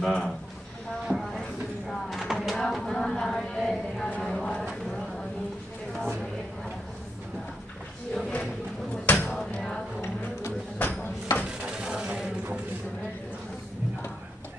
말했습니다.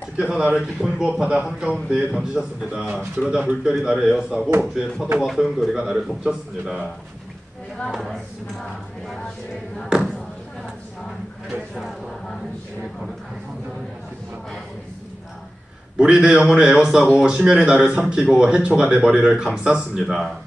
주께서 나를 깊은 곳 바다 한가운데에 던지셨습니다. 그러자 물결이 나를 에워싸고 주의 파도와 소용돌이가 나를 덮쳤습니다. 내가 말했습니다. 내가 주를 응하면서 쫓겨났지만 그럴지라도 나는 주의 거룩한 성경을. 물이 내 영혼을 에워싸고 심연이 나를 삼키고 해초가 내 머리를 감쌌습니다.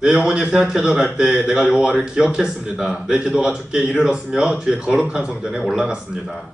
내 영혼이 쇠약해져 갈 때 내가 여호와를 기억했습니다. 내 기도가 주께 이르렀으며 주의 거룩한 성전에 올라갔습니다.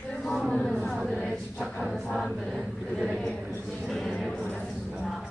쓸모없는 사들에 집착하는 사람들은 그들에게 불신을 보냈습니다.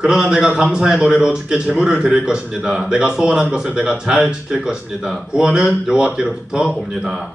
그러나 내가 감사의 노래로 주께 제물을 드릴 것입니다. 내가 소원한 것을 내가 잘 지킬 것입니다. 구원은 여호와께로부터 옵니다.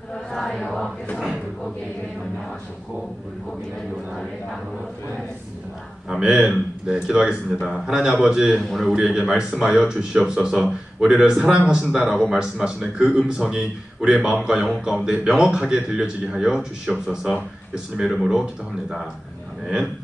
그러자 여호와께서 물고기에게 명령하셨고 물고기는 요나를 땅으로 풀어냈습니다. 아멘. 네, 기도하겠습니다. 하나님 아버지, 오늘 우리에게 말씀하여 주시옵소서. 우리를 사랑하신다라고 말씀하시는 그 음성이 우리의 마음과 영혼 가운데 명확하게 들려지게 하여 주시옵소서. 예수님의 이름으로 기도합니다. 아멘.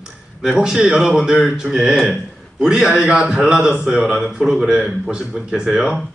네, 혹시 여러분들 중에 우리 아이가 달라졌어요 라는 프로그램 보신 분 계세요?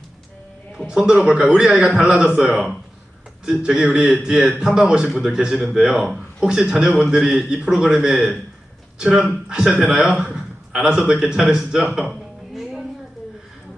손 들어 볼까요? 우리 아이가 달라졌어요. 디- 저기 우리 뒤에 탐방 오신 분들 계시는데요. 혹시 자녀분들이 이 프로그램에 출연하셔야 되나요? 안 하셔도 괜찮으시죠?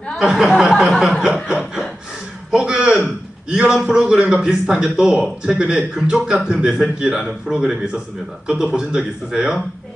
혹은 이런 프로그램과 비슷한 게 또 최근에 금쪽 같은 내 새끼라는 프로그램이 있었습니다. 그것도 보신 적 있으세요? 네,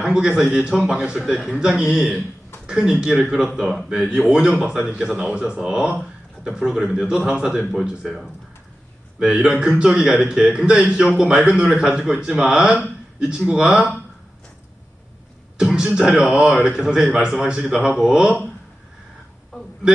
한국에서 이게 처음 방영했을 때 굉장히 큰 인기를 끌었던 네, 이 오은영 박사님께서 나오셔서 했던 프로그램인데요. 또 다음 사진 보여주세요. 네, 이런 금쪽이가 이렇게 굉장히 귀엽고 맑은 눈을 가지고 있지만 이 친구가 정신 차려 이렇게 선생님이 말씀하시기도 하고 네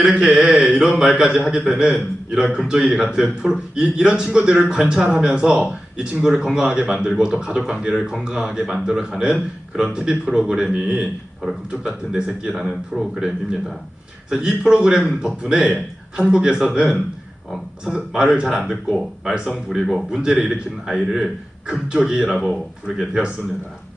이렇게 이런 말까지 하게 되는 이런 금쪽이 같은 프로, 이, 이런 친구들을 관찰하면서 이 친구를 건강하게 만들고 또 가족 관계를 건강하게 만들어가는 그런 TV 프로그램이 바로 금쪽 같은 내 새끼라는 프로그램입니다. 그래서 이 프로그램 덕분에 한국에서는 어, 선- 말을 잘 안 듣고 말썽 부리고 문제를 일으키는 아이를 금쪽이라고 부르게 되었습니다.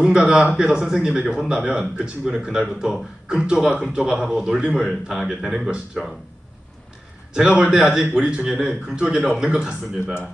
누군가가 학교에서 선생님에게 혼나면 그 친구는 그날부터 금쪽아 금쪽아 하고 놀림을 당하게 되는 것이죠. 제가 볼 때 아직 우리 중에는 금쪽이는 없는 것 같습니다.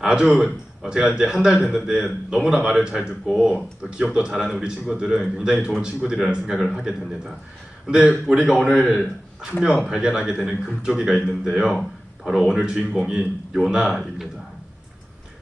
아주 어, 제가 이제 한 달 됐는데 너무나 말을 잘 듣고 또 기억도 잘하는 우리 친구들은 굉장히 좋은 친구들이라는 생각을 하게 됩니다. 근데 우리가 오늘 한 명 발견하게 되는 금쪽이가 있는데요. 바로 오늘 주인공이 요나입니다.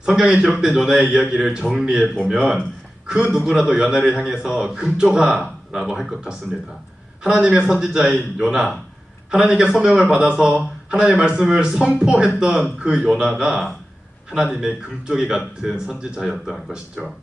성경에 기록된 요나의 이야기를 정리해 보면 그 누구라도 요나를 향해서 금쪽아라고 할 것 같습니다. 하나님의 선지자인 요나, 하나님께 소명을 받아서 하나님의 말씀을 선포했던 그 요나가 하나님의 금쪽이 같은 선지자였던 것이죠.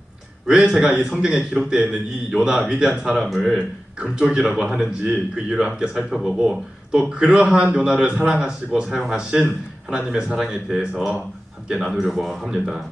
왜 제가 이 성경에 기록되어 있는 이 요나 위대한 사람을 금쪽이라고 하는지 그 이유를 함께 살펴보고 또 그러한 요나를 사랑하시고 사용하신 하나님의 사랑에 대해서 함께 나누려고 합니다.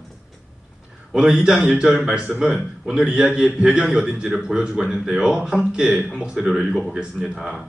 오늘 2장 1절 말씀은 오늘 이야기의 배경이 어딘지를 보여주고 있는데요. 함께 한 목소리로 읽어보겠습니다.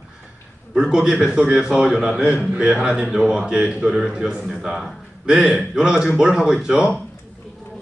물고기 뱃속에서 요나는 그의 하나님 여호와께 기도를 드렸습니다. 네, 요나가 지금 뭘 하고 있죠?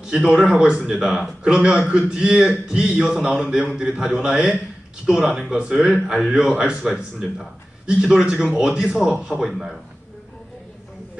기도를 하고 있습니다. 그러면 그 뒤에 뒤 이어서 나오는 내용들이 다 요나의 기도라는 것을 알려 알 수가 있습니다. 이 기도를 지금 어디서 하고 있나요?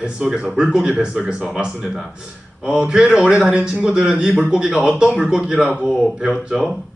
뱃속에서 물고기 뱃속에서 맞습니다. 어, 교회를 오래 다닌 친구들은 이 물고기가 어떤 물고기라고 배웠죠?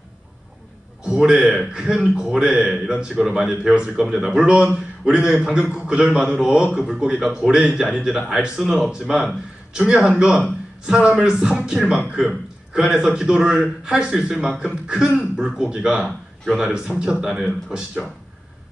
고래, 큰 고래 이런 식으로 많이 배웠을 겁니다. 물론 우리는 방금 그 구절만으로 그 물고기가 고래인지 아닌지는 알 수는 없지만 중요한 건 사람을 삼킬 만큼 그 안에서 기도를 할 수 있을 만큼 큰 물고기가 요나를 삼켰다는 것이죠.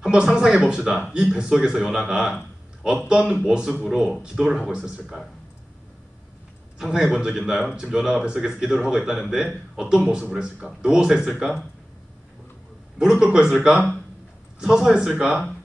한번 상상해 봅시다. 이 뱃속에서 요나가 어떤 모습으로 기도를 하고 있었을까요? 상상해 본 적 있나요? 지금 요나가 뱃속에서 기도를 하고 있다는데 어떤 모습으로 했을까? 누워서 했을까? 무릎 꿇고 했을까? 서서 했을까?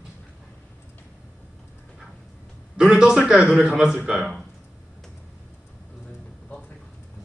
눈을 떴을까요? 눈을 감았을까요?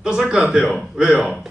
떴을 것 같아요. 왜요?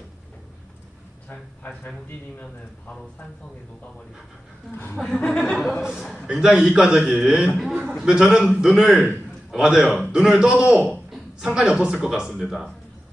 잘, 발 잘못 디디면은 바로 산성에 녹아버리고 굉장히 이과적인. 근데 저는 눈을 맞아요. 눈을 떠도 상관이 없었을 것 같습니다.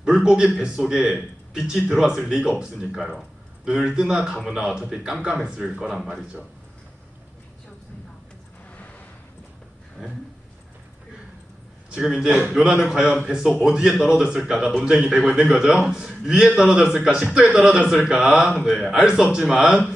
물고기 뱃속에 빛이 들어왔을 리가 없으니까요. 눈을 뜨나 감으나 어차피 깜깜했을 거란 말이죠. 네? 지금 이제 요나는 과연 뱃속 어디에 떨어졌을까가 논쟁이 되고 있는 거죠. 위에 떨어졌을까, 식도에 떨어졌을까, 네, 알 수 없지만,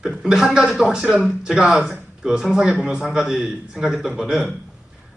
근데 한 가지 또 확실한 제가 그 상상해 보면서 한 가지 생각했던 거는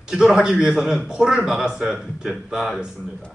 기도를 하기 위해서는 코를 막았어야 됐겠다였습니다.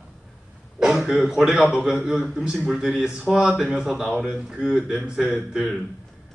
온그 고래가 먹은 그 음식물들이 소화되면서 나오는 그 냄새들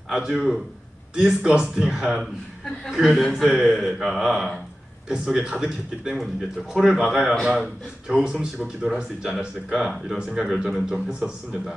아주 디스커스팅한 그 냄새가 뱃속에 가득했기 때문이겠죠. 코를 막아야만 겨우 숨쉬고 기도를 할 수 있지 않았을까 이런 생각을 저는 좀 했었습니다.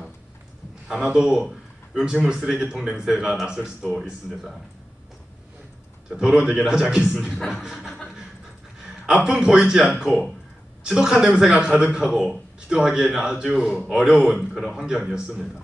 아마도 음식물 쓰레기통 냄새가 났을 수도 있습니다. 자, 더러운 얘기는 하지 않겠습니다. 아픔 보이지 않고 지독한 냄새가 가득하고 기도하기에는 아주 어려운 그런 환경이었습니다.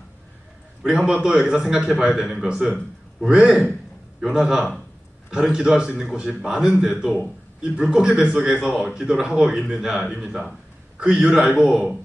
우리 한번 또 여기서 생각해 봐야 되는 것은 왜 요나가 다른 기도할 수 있는 곳이 많은데도 이 물고기 뱃속에서 기도를 하고 있느냐입니다. 그 이유를 알고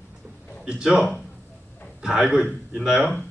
있죠? 다 알고 있, 있나요?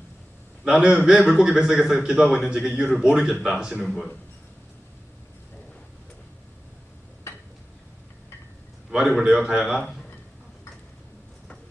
나는 왜 물고기 뱃속에서 기도하고 있는지 그 이유를 모르겠다 하시는 분. 말해볼래요, 가양아?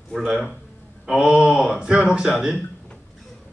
몰라요? 어, 세연 혹시 아니?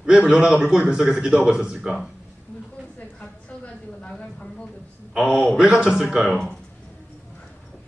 왜 연아가 물고기 뱃속에서 기도하고 있었을까? 물고기에 갇혀가지고 나갈 방법이 없습니다. 어, 왜 갇혔을까요?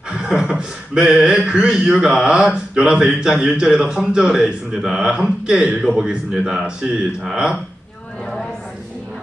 네, 그 이유가 요나서 1장 1절에서 3절에 있습니다. 함께 읽어보겠습니다. 시작.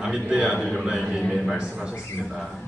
아미떼의 아들 요나에게 말씀하셨습니다.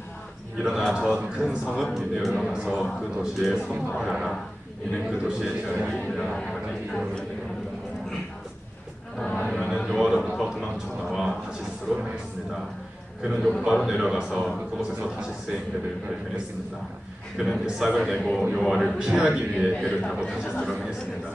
일어나 저 큰 성읍 니네로 가서 그 도시에 선포하라. 이는 그 도시의 이름이 되느니라. 요나는 여호와로부터 도망쳐 나와 다시스로 향했습니다. 그는 욕바로 내려가서 그곳에서 다시스의 배를 발견했습니다. 그는 뱃삭을 내고 여호와를 피하기 위해 배를 타고 다시스로 향했습니다.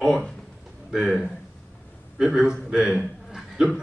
어, 네. 왜, 왜, 웃- 네. 요-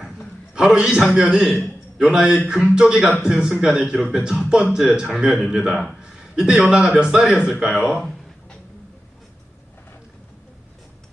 바로 이 장면이 요나의 금쪽이 같은 순간에 기록된 첫 번째 장면입니다. 이때 요나가 몇 살이었을까요?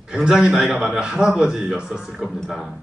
굉장히 나이가 많은 할아버지였었을 겁니다.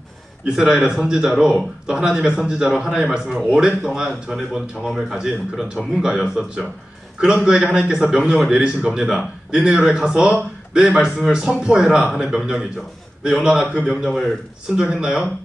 이스라엘의 선지자로 또 하나님의 선지자로 하나님의 말씀을 오랫동안 전해본 경험을 가진 그런 전문가였었죠. 그런 그에게 하나님께서 명령을 내리신 겁니다. 니네로에 가서 내 말씀을 선포해라 하는 명령이죠. 근데 요나가 그 명령을 순종했나요?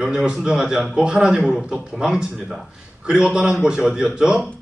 명령을 순종하지 않고 하나님으로부터 도망칩니다. 그리고 떠난 곳이 어디였죠?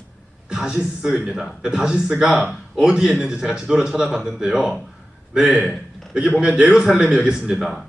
다시스입니다. 다시스가 어디에 있는지 제가 지도를 찾아봤는데요. 네, 여기 보면 예루살렘이 여기 있습니다.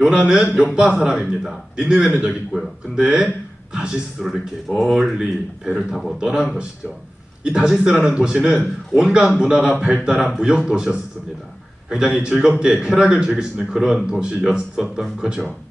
요나는 요빠 사람입니다. 니느웨는 여기 있고요. 근데 다시스로 이렇게 멀리 배를 타고 떠난 것이죠. 이 다시스라는 도시는 온갖 문화가 발달한 무역 도시였습니다. 굉장히 즐겁게 쾌락을 즐길 수 있는 그런 도시였었던 거죠.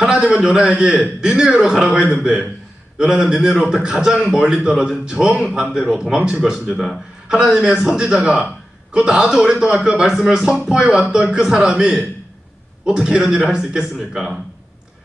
하나님은 요나에게 니느웨로 가라고 했는데 요나는 니느웨로부터 가장 멀리 떨어진 정반대로 도망친 것입니다. 하나님의 선지자가 그것도 아주 오랫동안 그 말씀을 선포해 왔던 그 사람이 어떻게 이런 일을 할 수 있겠습니까?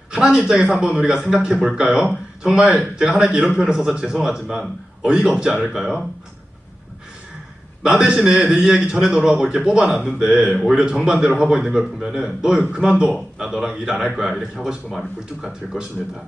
하나님 입장에서 한번 우리가 생각해 볼까요? 정말 제가 하나님께 이런 표현을 써서 죄송하지만 어이가 없지 않을까요? 나 대신에 내 이야기 전해놓으라고 이렇게 뽑아놨는데 오히려 정반대로 하고 있는 걸 보면은 너 그만둬 나 너랑 일 안 할 거야 이렇게 하고 싶은 마음이 굴뚝 같을 것입니다.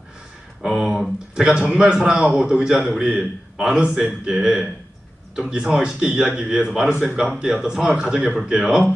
어 제가 정말 사랑하고 또 의지하는 우리 마누 쌤께 좀 이 상황을 쉽게 이해하기 위해서 마누 쌤과 함께 어떤 상황을 가정해 볼게요.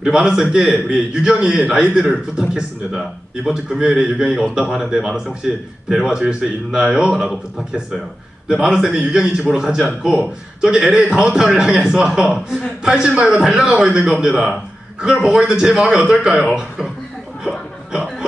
우리 마누 쌤께 우리 유경이 라이드를 부탁했습니다. 이번 주 금요일에 유경이가 온다고 하는데 마누 쌤 혹시 데려와 주실 수 있나요? 라고 부탁했어요. 근데 마누 쌤이 유경이 집으로 가지 않고 저기 LA 다운타운을 향해서 80마일로 달려가고 있는 겁니다. 그걸 보고 있는 제 마음이 어떨까요?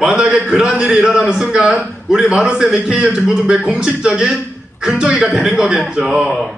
만약에 그런 일이 일어나는 순간 우리 마누 쌤이 KL 중고등부의 공식적인 금쪽이가 되는 거겠죠.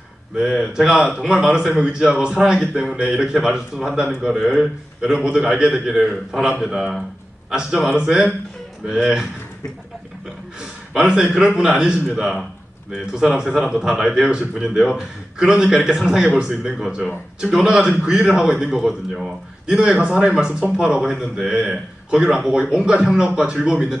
네, 제가 정말 마누 쌤을 의지하고 사랑하기 때문에 이렇게 말씀한다는 거를 여러분 모두가 알게 되기를 바랍니다. 아시죠, 마누 쌤? 네. 마누 쌤이 그럴 분은 아니십니다. 네, 두 사람 세 사람도 다 나이 되으실 분인데요. 그러니까 이렇게 상상해 볼 수 있는 거죠. 지금 요나가 지금 그 일을 하고 있는 거거든요. 니누에 가서 하나님 말씀 선포하라고 했는데 거기를 안 보고 온갖 향락과 즐거움이 있는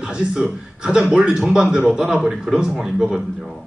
다시스 가장 멀리 정반대로 떠나버린 그런 상황인 거거든요.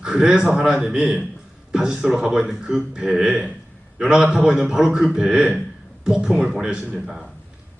그래서 하나님이 다시스로 가고 있는 그 배에 요나가 타고 있는 바로 그 배에 폭풍을 보내십니다.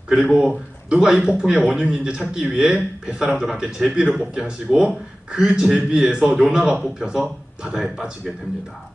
그리고 누가 이 폭풍의 원흉인지 찾기 위해 뱃사람들과 함께 제비를 뽑게 하시고 그 제비에서 요나가 뽑혀서 바다에 빠지게 됩니다.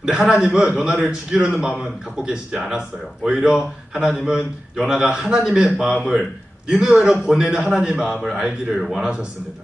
근데 하나님은 요나를 죽이려는 마음은 갖고 계시지 않았어요. 오히려 하나님은 요나가 하나님의 마음을 니느웨로 보내는 하나님의 마음을 알기를 원하셨습니다.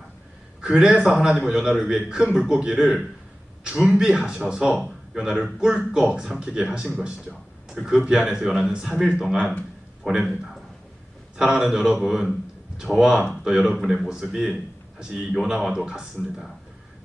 그래서 하나님은 요나를 위해 큰 물고기를 준비하셔서 요나를 꿀꺽 삼키게 하신 것이죠. 그 비 안에서 요나는 3일 동안 보냅니다. 사랑하는 여러분, 저와 또 여러분의 모습이 사실 이 요나와도 같습니다.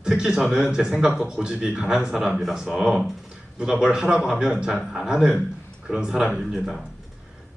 특히 저는 제 생각과 고집이 강한 사람이라서 누가 뭘 하라고 하면 잘 안 하는 그런 사람입니다.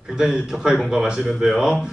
굉장히 격하게 공감하시는데요.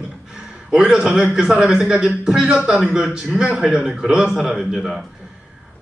오히려 저는 그 사람의 생각이 틀렸다는 걸 증명하려는 그런 사람입니다.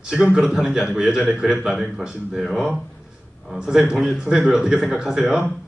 지금 그렇다는 게 아니고 예전에 그랬다는 것인데요. 어, 선생님 동의, 선생님들 어떻게 생각하세요?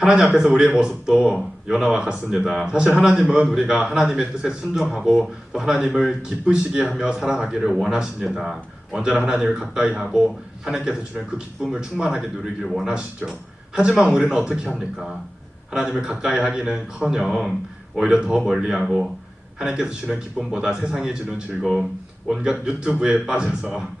하나님 앞에서 우리의 모습도 요나와 같습니다. 사실 하나님은 우리가 하나님의 뜻에 순종하고 또 하나님을 기쁘시게 하며 살아가기를 원하십니다. 언제나 하나님을 가까이 하고 하나님께서 주는 그 기쁨을 충만하게 누리기를 원하시죠. 하지만 우리는 어떻게 합니까? 하나님을 가까이 하기는커녕 오히려 더 멀리하고 하나님께서 주는 기쁨보다 세상이 주는 즐거움, 온갖 유튜브에 빠져서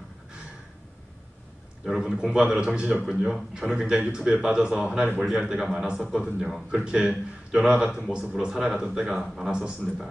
여러분 공부하느라 정신이 없군요. 저는 굉장히 유튜브에 빠져서 하나님 멀리할 때가 많았었거든요. 그렇게 연화 같은 모습으로 살아가던 때가 많았었습니다.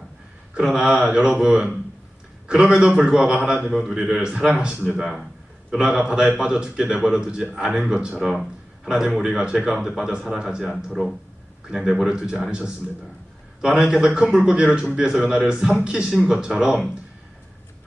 그러나 여러분 그럼에도 불구하고 하나님은 우리를 사랑하십니다. 연화가 바다에 빠져 죽게 내버려 두지 않은 것처럼 하나님은 우리가 죄 가운데 빠져 살아가지 않도록 그냥 내버려 두지 않으셨습니다. 또 하나님께서 큰 물고기를 준비해서 연화를 삼키신 것처럼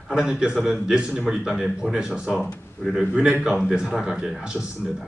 하나님께서는 예수님을 이 땅에 보내셔서 우리를 은혜 가운데 살아가게 하셨습니다.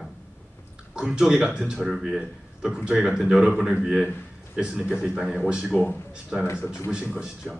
금쪽이 같은 저를 위해 또 금쪽이 같은 여러분을 위해 예수님께서 이 땅에 오시고 십자가에서 죽으신 것이죠.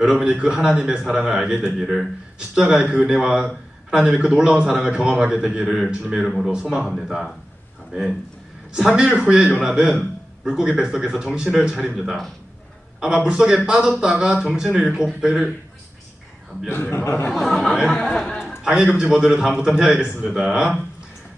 여러분이 그 하나님의 사랑을 알게 되기를 십자가의 그 은혜와 하나님의 그 놀라운 사랑을 경험하게 되기를 주님의 이름으로 소망합니다. 아멘. 3일 후에 요나는 물고기 뱃속에서 정신을 차립니다. 아마 물속에 빠졌다가 정신을 잃고 배를 아, 미안해요. 네. 방해금지 모드를 다음부터는 해야겠습니다.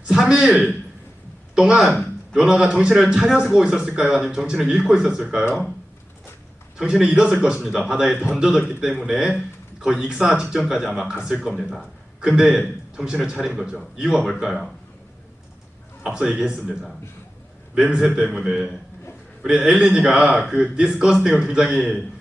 3일 동안 요나가 정신을 차려고 있었을까요? 아니면 정신을 잃고 있었을까요? 정신을 잃었을 것입니다. 바다에 던져졌기 때문에 거의 익사 직전까지 아마 갔을 겁니다. 근데 정신을 차린 거죠. 이유가 뭘까요? 앞서 얘기했습니다. 냄새 때문에 우리 엘린이가 그 디스커스팅을 굉장히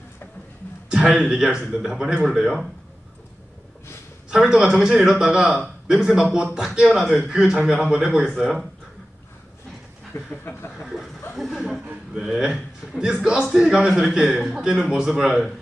잘 얘기할 수 있는데 한번 해볼래요? 3일 동안 정신을 잃었다가 냄새 맡고 딱 깨어나는 그 장면 한번 해보겠어요? 네, disgusting 하면서 이렇게 깨는 모습을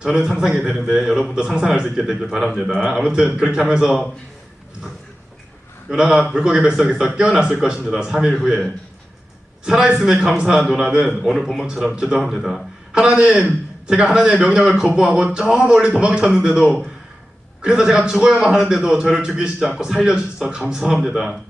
저는 상상이 되는데 여러분도 상상할 수 있게 되길 바랍니다. 아무튼 그렇게 하면서 요나가 물고기 뱃속에서 깨어났을 것입니다. 3일 후에 살아있음에 감사한 요나는 오늘 본문처럼 기도합니다. 하나님, 제가 하나님의 명령을 거부하고 저 멀리 도망쳤는데도 그래서 제가 죽어야만 하는데도 저를 죽이시지 않고 살려주셔서 감사합니다.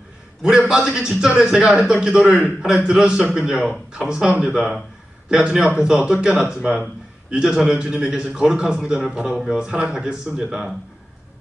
물에 빠지기 직전에 제가 했던 기도를 하나님 들어주셨군요. 감사합니다. 제가 주님 앞에서 쫓겨났지만 이제 저는 주님이 계신 거룩한 성전을 바라보며 살아가겠습니다.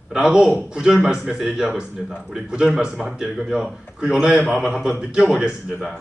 라고 구절 말씀에서 얘기하고 있습니다. 우리 구절 말씀 함께 읽으며 그 요나의 마음을 한번 느껴보겠습니다.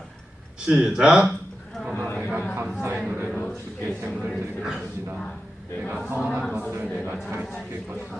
시작. 감사의 노래로 주께 드릴 것이다. 내가 선한 것을 내가 잘 지킬 것이다.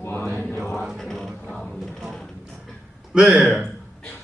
구원은 여호와께로부터 네.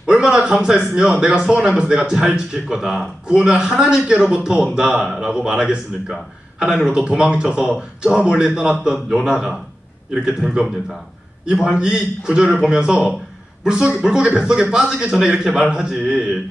얼마나 감사했으면 내가 서원한 것을 내가 잘 지킬 거다. 구원은 하나님께로부터 온다라고 말하겠습니까? 하나님으로부터 도망쳐서 저 멀리 떠났던 요나가 이렇게 된 겁니다. 이, 말, 이 구절을 보면서 물속, 물고기 뱃속에 빠지기 전에 이렇게 말하지.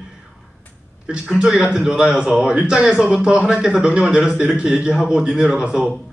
역시 금쪽이 같은 요나여서 일장에서부터 하나님께서 명령을 내렸을 때 이렇게 얘기하고 니네로 가서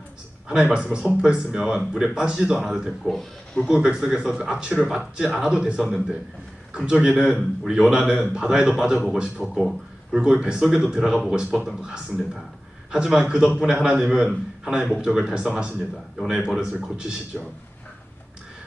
하나님의 말씀을 선포했으면 물에 빠지지도 않아도 됐고 물고기 뱃속에서 그 악취를 맡지 않아도 됐었는데 금쪽이는 우리 요나는 바다에도 빠져보고 싶었고 물고기 뱃속에도 들어가 보고 싶었던 것 같습니다. 하지만 그 덕분에 하나님은 하나님의 목적을 달성하십니다. 요나의 버릇을 고치시죠.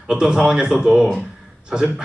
어떤 상황에서도 자신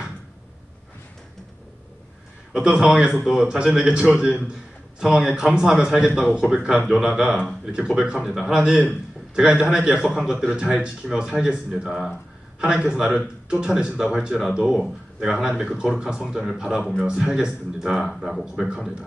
어떤 상황에서도 자신에게 주어진 상황에 감사하며 살겠다고 고백한 요나가 이렇게 고백합니다. 하나님, 제가 이제 하나님께 약속한 것들을 잘 지키며 살겠습니다. 하나님께서 나를 쫓아내신다고 할지라도 내가 하나님의 그 거룩한 성전을 바라보며 살겠습니다. 라고 고백합니다.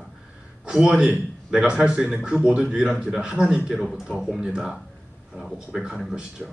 구원이 내가 살 수 있는 그 모든 유일한 길은 하나님께로부터 옵니다. 라고 고백하는 것이죠.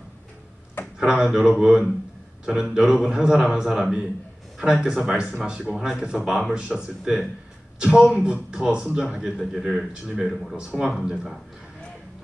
사랑하는 여러분, 저는 여러분 한 사람 한 사람이 하나님께서 말씀하시고 하나님께서 마음을 주셨을 때 처음부터 순종하게 되기를 주님의 이름으로 소망합니다.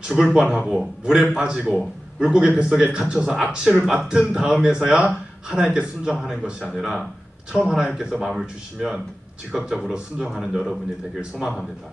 죽을 뻔하고 물에 빠지고 물고기 뱃속에 갇혀서 악취를 맡은 다음에서야 하나님께 순종하는 것이 아니라 처음 하나님께서 마음을 주시면 즉각적으로 순종하는 여러분이 되길 소망합니다.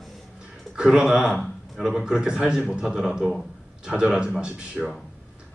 그러나 여러분 그렇게 살지 못하더라도 좌절하지 마십시오.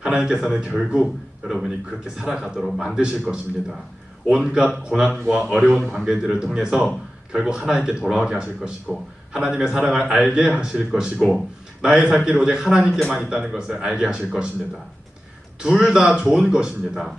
하나님께서는 결국 여러분이 그렇게 살아가도록 만드실 것입니다. 온갖 고난과 어려운 관계들을 통해서 결국 하나님께 돌아오게 하실 것이고 하나님의 사랑을 알게 하실 것이고 나의 살 길이 오직 하나님께만 있다는 것을 알게 하실 것입니다. 둘 다 좋은 것입니다.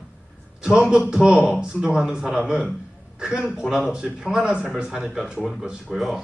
처음부터 순종하는 사람은 큰 고난 없이 평안한 삶을 사니까 좋은 것이고요.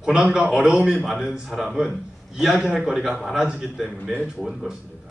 고난과 어려움이 많은 사람은 이야기할 거리가 많아지기 때문에 좋은 것입니다.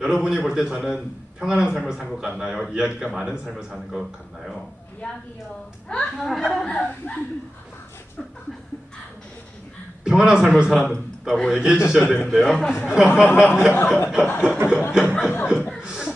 여러분이 볼 때 저는 평안한 삶을 산 것 같나요? 이야기가 많은 삶을 사는 것 같나요? 이야기요. 평안한 삶을 살았다고 얘기해 주셔야 되는데요.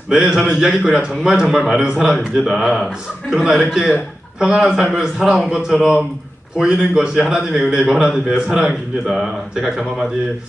네, 저는 이야기거리가 정말 정말 많은 사람입니다. 그러나 이렇게 평안한 삶을 살아온 것처럼 보이는 것이 하나님의 은혜이고 하나님의 사랑입니다. 제가 경험하니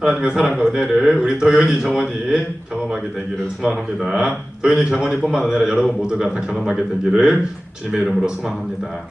하나님의 사랑과 은혜를 우리 도현이 정원이 경험하게 되기를 소망합니다. 도현이 경원이뿐만 아니라 여러분 모두가 다 경험하게 되기를 주님의 이름으로 소망합니다.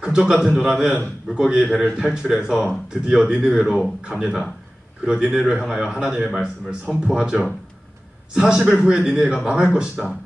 금쪽 같은 요나는 물고기의 배를 탈출해서 드디어 니느웨로 갑니다. 그리고 니느웨를 향하여 하나님의 말씀을 선포하죠. 40일 후에 니느웨가 망할 것이다.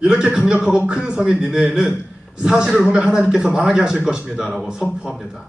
이렇게 강력하고 큰 성인 니느웨는 40일 후에 하나님께서 망하게 하실 것입니다 라고 선포합니다.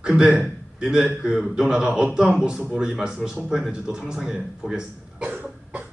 근데 니네 그 요나가 어떠한 모습으로 이 말씀을 선포했는지도 상상해 보겠습니다.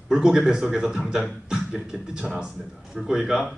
물고기 뱃속에서 당장 탁 이렇게 뛰쳐나왔습니다. 물고기가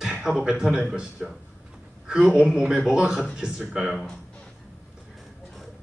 태 하고 뱉어낸 것이죠. 그 온몸에 뭐가 가득했을까요?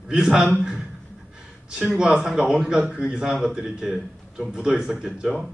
위산, 침과 상과 온갖 그 이상한 것들이 이렇게 좀 묻어 있었겠죠.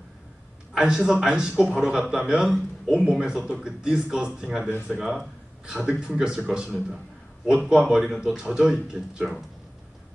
안 씻어 안 씻고 바로 갔다면 온 몸에서 또 그 디스커스팅한 냄새가 가득 풍겼을 것입니다. 옷과 머리는 또 젖어 있겠죠.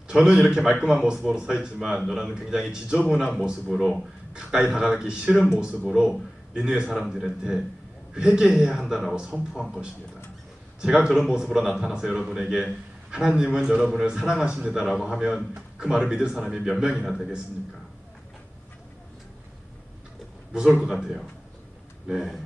저는 이렇게 말끔한 모습으로 서 있지만 너라는 굉장히 지저분한 모습으로 가까이 다가가기 싫은 모습으로 니누의 사람들한테 회개해야 한다라고 선포한 것입니다. 제가 그런 모습으로 나타나서 여러분에게 하나님은 여러분을 사랑하십니다라고 하면 그 말을 믿을 사람이 몇 명이나 되겠습니까? 무서울 것 같아요. 네.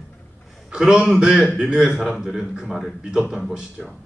그런데 니느웨 사람들은 그 말을 믿었던 것이죠.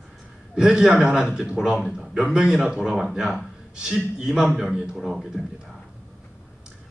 회개하며 하나님께 돌아옵니다. 몇 명이나 돌아왔냐? 12만 명이 돌아오게 됩니다.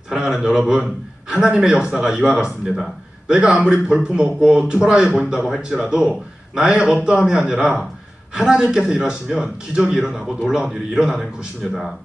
사랑하는 여러분, 하나님의 역사가 이와 같습니다. 내가 아무리 볼품없고 초라해 보인다고 할지라도 나의 어떠함이 아니라 하나님께서 일하시면 기적이 일어나고 놀라운 일이 일어나는 것입니다.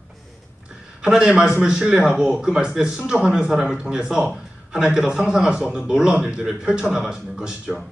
하나님의 말씀을 신뢰하고 그 말씀에 순종하는 사람을 통해서 하나님께서 상상할 수 없는 놀라운 일들을 펼쳐 나가시는 것이죠.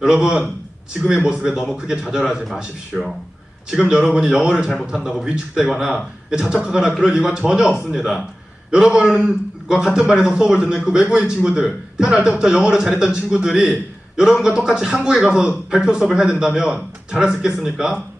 여러분, 지금의 모습에 너무 크게 좌절하지 마십시오. 지금 여러분이 영어를 잘 못한다고 위축되거나 자책하거나 그럴 이유가 전혀 없습니다. 여러분과 같은 반에서 수업을 듣는 그 외국인 친구들, 태어날 때부터 영어를 잘했던 친구들이 여러분과 똑같이 한국에 가서 발표 수업을 해야 된다면 잘할 수 있겠습니까?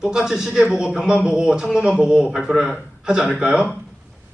똑같이 시계 보고 벽만 보고 창문만 보고 발표를 하지 않을까요?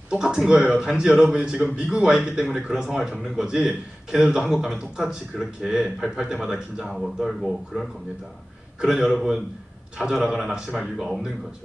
똑같은 거예요. 단지 여러분이 지금 미국 와 있기 때문에 그런 상황을 겪는 거지. 걔네들도 한국 가면 똑같이 그렇게 발표할 때마다 긴장하고 떨고 그럴 겁니다. 그런 여러분 좌절하거나 낙심할 이유가 없는 거죠.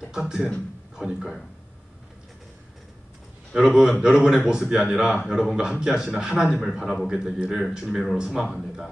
똑같은 거니까요. 여러분, 여러분의 모습이 아니라 여러분과 함께 하시는 하나님을 바라보게 되기를 주님의 이름으로 소망합니다.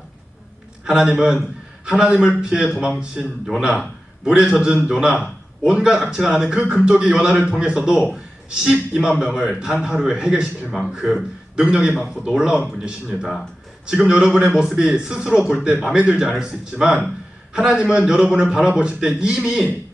하나님은 하나님을 피해 도망친 요나, 물에 젖은 요나, 온갖 악취가 나는 그 금쪽이 요나를 통해서도 12만 명을 단 하루에 해결시킬 만큼 능력이 많고 놀라운 분이십니다. 지금 여러분의 모습이 스스로 볼 때 마음에 들지 않을 수 있지만 하나님은 여러분을 바라보실 때 이미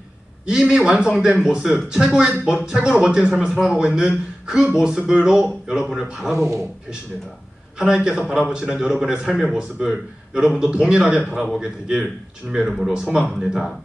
이미 완성된 모습, 최고의 멋- 최고로 멋진 삶을 살아가고 있는 그 모습으로 여러분을 바라보고 계십니다. 하나님께서 바라보시는 여러분의 삶의 모습을 여러분도 동일하게 바라보게 되길 주님의 이름으로 소망합니다.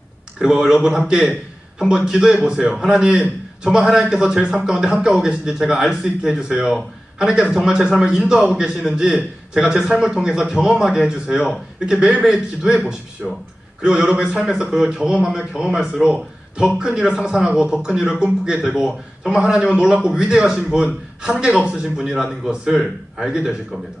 그리고 여러분 함께 한번 기도해 보세요. 하나님, 정말 하나님께서 제 삶 가운데 함께하고 계신지 제가 알 수 있게 해주세요. 하나님께서 정말 제 삶을 인도하고 계시는지 제가 제 삶을 통해서 경험하게 해주세요. 이렇게 매일매일 기도해 보십시오. 그리고 여러분의 삶에서 그걸 경험하면 경험할수록 더 큰 일을 상상하고 더 큰 일을 꿈꾸게 되고 정말 하나님은 놀랍고 위대하신 분, 한계가 없으신 분이라는 것을 알게 되실 겁니다.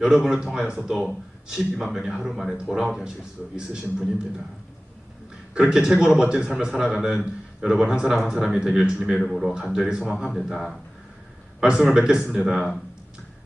여러분을 통하여서도 12만 명이 하루 만에 돌아오게 하실 수 있으신 분입니다. 그렇게 최고로 멋진 삶을 살아가는 여러분 한 사람 한 사람이 되길 주님의 이름으로 간절히 소망합니다. 말씀을 맺겠습니다.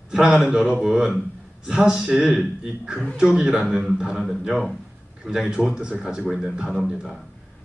사랑하는 여러분, 사실 이 금쪽이라는 단어는요, 굉장히 좋은 뜻을 가지고 있는 단어입니다.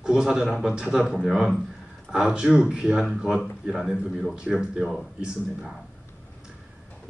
국어 사전을 한번 찾아보면 아주 귀한 것이라는 의미로 기록되어 있습니다.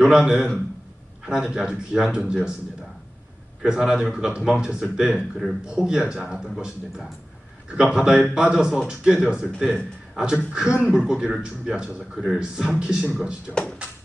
요나는 하나님께 아주 귀한 존재였습니다. 그래서 하나님은 그가 도망쳤을 때 그를 포기하지 않았던 것입니다. 그가 바다에 빠져서 죽게 되었을 때 아주 큰 물고기를 준비하셔서 그를 삼키신 것이죠.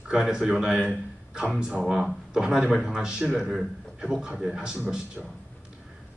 그 안에서 요나의 감사와 또 하나님을 향한 신뢰를 회복하게 하신 것이죠.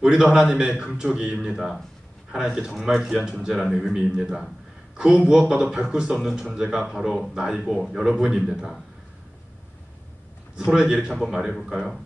우리도 하나님의 금쪽이입니다. 하나님께 정말 귀한 존재라는 의미입니다. 그 무엇과도 바꿀 수 없는 존재가 바로 나이고 여러분입니다. 서로에게 이렇게 한번 말해볼까요?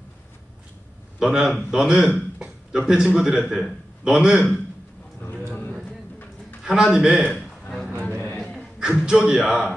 너는 너는 옆에 친구들한테 너는 하나님의 금쪽이야.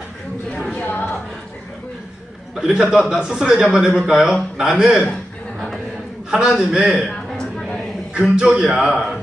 이렇게 또 나 스스로에게 한번 해볼까요? 나는 하나님의 금쪽이야.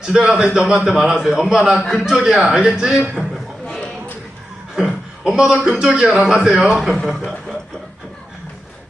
집에 가서 이제 엄마한테 말하세요. 엄마 나 금쪽이야. 알겠지? 엄마도 금쪽이야 라고 하세요.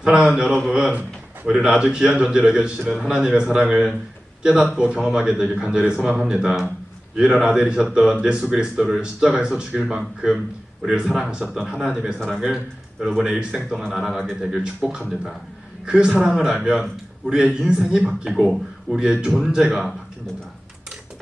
사랑하는 여러분, 우리를 아주 귀한 존재로 여겨주시는 하나님의 사랑을 깨닫고 경험하게 되길 간절히 소망합니다. 유일한 아들이셨던 예수 그리스도를 십자가에서 죽일 만큼 우리를 사랑하셨던 하나님의 사랑을 여러분의 일생 동안 알아가게 되길 축복합니다. 그 사랑을 알면 우리의 인생이 바뀌고 우리의 존재가 바뀝니다.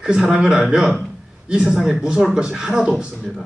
그 사랑을 알면 이 세상에 무서울 것이 하나도 없습니다.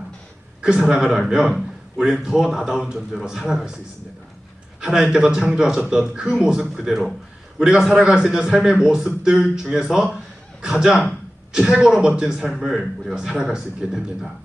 그 사랑을 알면 우리는 더 나다운 존재로 살아갈 수 있습니다. 하나님께서 창조하셨던 그 모습 그대로 우리가 살아갈 수 있는 삶의 모습들 중에서 가장 최고로 멋진 삶을 우리가 살아갈 수 있게 됩니다.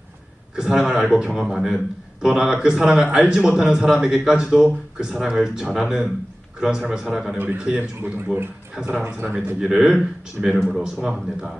그 사랑을 알고 경험하는 더 나아가 그 사랑을 알지 못하는 사람에게까지도 그 사랑을 전하는 그런 삶을 살아가는 우리 KM 중고등부 한 사람 한 사람이 되기를 주님의 이름으로 소망합니다.